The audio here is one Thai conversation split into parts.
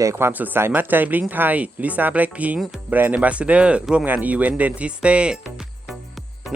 จกความสดใสมัดใจบลิงไทยลิซ่าแบล็คพิงค์แบรนด์ a m b a s s a d o r ร่วมงานอีเวนต์เดนทิสเต้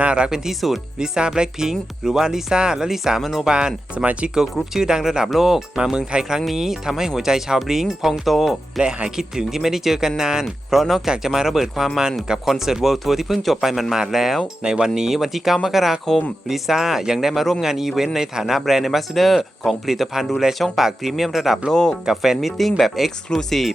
น่ารักเป็นที่สุดลิซ่าแบล็ k พิงค์หรือว่าลิซ่าและลิสามโนบาล สมาชิกเกิร์ลกรุ๊ปชื่อดังระดับโลก มาเมืองไทยครั้งนี้ทำให้หัวใจชาวบลิงพองโต และหายคิดถึงที่ไม่ได้เจอกันนาน เพราะนอกจากจะมาระเบิดความมันกับคอนเสิร์ตเวิลด์ทัวร์ที่เพิ่งจบไปมันมาดๆแล้ว ในวันนี้วันที่ 9 มกราคมลิซ่ายังได้มาร่วมงานอีเวนต์ในฐานะแบรนด์ a m b a s s a d o r ของผลิตภัณฑ์ดูแลช่องปากพรีเมียมระดับโลกกับแฟนมิทติ้งแบบ Exclusive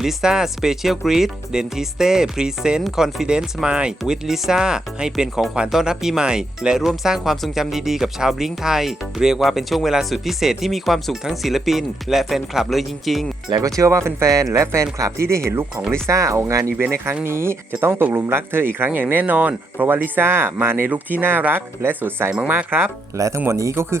Lisa Special Greet Dentiste Present Confidence Smile with Lisa ให้เป็นของขวัญต้อนรับปีใหม่ และร่วมสร้างความทรงจำดีๆกับชาวบลิงไทย เรียกว่าเป็นช่วงเวลาสุดพิเศษที่มีความสุขทั้งศิลปิน และแฟนคลับเลยจริง ๆ และก็เชื่อว่าแฟนๆและแฟนคลับที่ได้เห็นลุคของลิซ่าออกงานอีเวนต์ในครั้งนี้ จะต้องตกหลุมรักเธออีกครั้งอย่างแน่นอน เพราะว่าลิซ่ามาในลุคที่น่ารัก และสดใสมากๆครับ และทั้งหมดนี้ก็คือ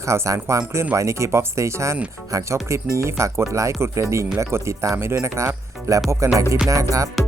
ข่าวสารความเคลื่อนไหวใน K-POP Station หากชอบคลิปนี้ฝากกดไลค์กดกระดิ่ง และกดติดตามให้ด้วยนะครับ และพบกันใหม่คลิปหน้าครับ